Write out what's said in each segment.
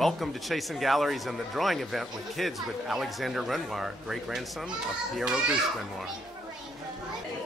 Chasen Galleries and the drawing event with kids with Alexandre Renoir, great grandson of Pierre Auguste Renoir.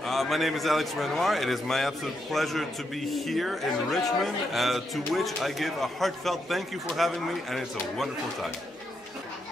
Uh, my name is Alex Renoir. It is my absolute pleasure to be here in Richmond, uh, to which I give a heartfelt thank you for having me, and it's a wonderful time.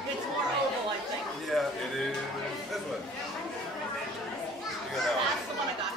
It's more oval, I think. Yeah, it is this one. You got that one. That's the one I got.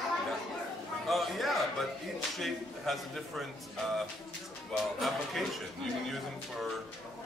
Uh, yeah, but each shape has a different, uh, well, application. You can use them for,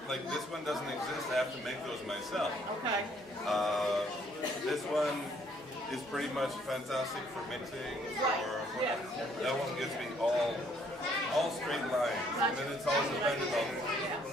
like this one doesn't exist. I have to make those myself. Okay. Uh, this one is pretty much fantastic for mixing. Or Yeah. that one gives me all, all straight lines, and then it's all dependent on,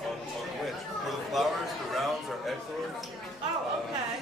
on, on which. For the flowers, the rounds are excellent. Oh, okay.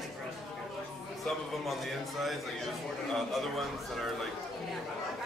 Some of them on the insides, I use uh, other ones that are like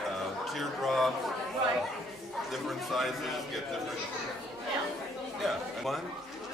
uh, teardrops, uh, different sizes, get different. Yeah. One,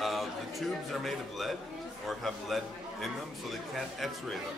uh, the tubes are made of lead or have lead in them, so they can't X-ray them.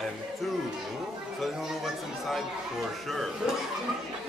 And two, so they don't know what's inside for sure.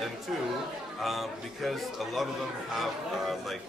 And two, um, because a lot of them have uh, like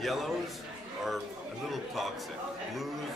yellows are a little toxic. Blues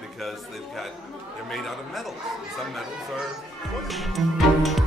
because they've got they're made out of metals. And some metals are poison.